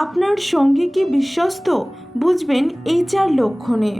আপনার সঙ্গী কি বিশ্বস্ত? বুঝবেন এই চার লক্ষণে।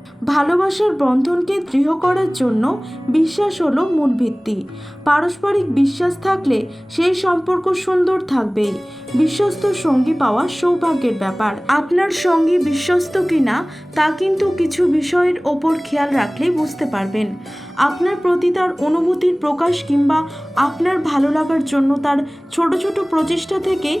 ভালোবাসার বন্ধনকে দৃঢ় করার জন্য বিশ্বাস হলো মূল ভিত্তি। পারস্পরিক বিশ্বাস থাকলে সেই সম্পর্ক সুন্দর থাকবে বিশ্বস্ত সঙ্গী পাওয়া সৌভাগ্যের ব্যাপার। আপনার সঙ্গী বিশ্বস্ত কিনা, তা কিন্তু কিছু বিষয়ের ওপর খেয়াল রাখলেই বুঝতে পারবেন। আপনার প্রতি তার অনুভূতির প্রকাশ কিংবা আপনার ভালো লাগার জন্য তার ছোট ছোট প্রচেষ্টা থেকে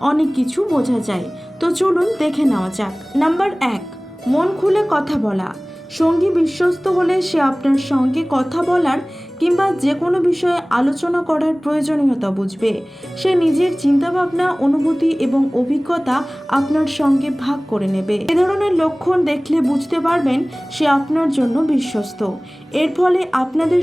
অনেক কিছু বোঝা যায়। তো চলুন দেখে নেওয়া যাক। নাম্বার এক, মন খুলে কথা বলা। সঙ্গী বিশ্বস্ত হলে সে আপনার সঙ্গে কথা বলার কিংবা যে কোনো বিষয়ে আলোচনা করার প্রয়োজনীয়তা বুঝবে। সে নিজের চিন্তাভাবনা, অনুভূতি এবং অভিজ্ঞতা আপনার সঙ্গে ভাগ করে নেবে। এ ধরনের লক্ষণ দেখলে বুঝতে পারবেন সে আপনার জন্য বিশ্বস্ত। এর ফলে আপনাদের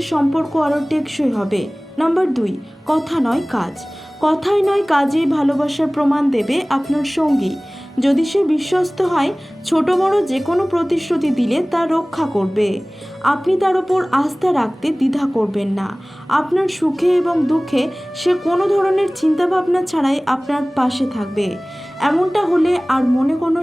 সম্পর্ক আরও টেকসই হবে। নাম্বার দুই, কথা নয় কাজ। কথাই নয়, কাজেই ভালোবাসার প্রমাণ দেবে আপনার সঙ্গী। যদি সে বিশ্বস্ত হয়, ছোট বড় যে কোনো প্রতিশ্রুতি দিলে তা রক্ষা করবে। আপনি তার ওপর আস্থা রাখতে দ্বিধা করবেন না। আপনার সুখে এবং দুঃখে সে কোনো ধরনের চিন্তাভাবনা ছাড়াই আপনার পাশে থাকবে। এমনটা হলে আর মনে কোনো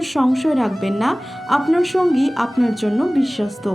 সংশয় রাখবেন না, আপনার সঙ্গী আপনার জন্য বিশ্বস্ত।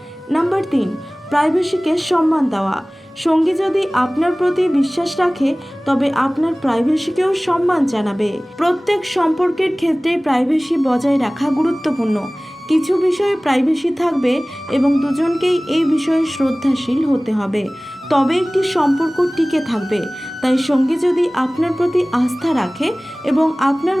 নাম্বার তিন, প্রাইভেসিকে সম্মান দেওয়া। সঙ্গী যদি আপনার প্রতি বিশ্বাস রাখে, তবে আপনার প্রাইভেসিকেও সম্মান জানাবে। প্রত্যেক সম্পর্কের ক্ষেত্রে প্রাইভেসি বজায় রাখা গুরুত্বপূর্ণ। কিছু বিষয়ে প্রাইভেসি থাকবে এবং দুজনকেই এই বিষয়ে শ্রদ্ধাশীল হতে হবে। তবে একটি সম্পর্ক টিকে থাকবে। তাই সঙ্গী যদি আপনার প্রতি আস্থা রাখে এবং আপনার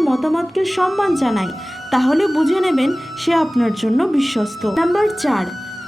মতামতকে সম্মান জানায়, তাহলে বুঝে নেবেন সে আপনার জন্য বিশ্বস্ত। নাম্বার চার,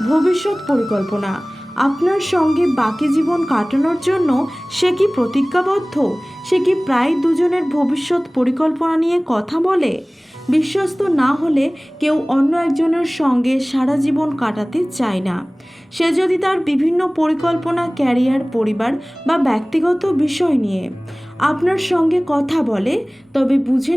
ভবিষ্যৎ পরিকল্পনা। আপনার সঙ্গে বাকি জীবন কাটানোর জন্য সে কি প্রতিজ্ঞাবদ্ধ? সে কি প্রায় দুজনের ভবিষ্যৎ পরিকল্পনা নিয়ে কথা বলে? বিশ্বস্ত না হলে কেউ অন্য একজনের সঙ্গে সারা জীবন কাটাতে চায় না। সে যদি তার বিভিন্ন পরিকল্পনা, ক্যারিয়ার, পরিবার বা ব্যক্তিগত বিষয় নিয়ে আপনার সঙ্গে কথা বলে, তবে বুঝে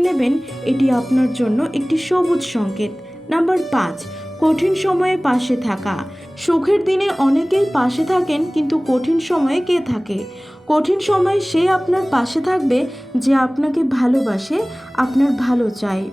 নেবেন এটি আপনার জন্য একটি সবুজ সংকেত। নাম্বার পাঁচ কঠিন সময়ে পাশে থাকা। সুখের দিনে অনেকেই পাশে থাকেন, কিন্তু কঠিন সময়ে কে থাকে? কঠিন সময়ে সে আপনার পাশে থাকবে যে আপনাকে ভালোবাসে, আপনার ভালো চায়।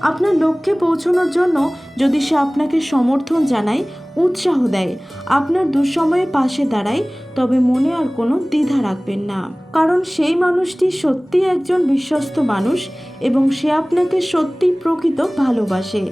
আপনার লক্ষ্যে পৌঁছানোর জন্য যদি সে আপনাকে সমর্থন জানায়, উৎসাহ দেয়, আপনার দুঃসময়ে পাশে দাঁড়ায়, তবে মনে আর কোনো দ্বিধা রাখবেন না। কারণ সেই মানুষটি সত্যি একজন বিশ্বস্ত মানুষ এবং সে আপনাকে সত্যি প্রকৃত ভালোবাসে।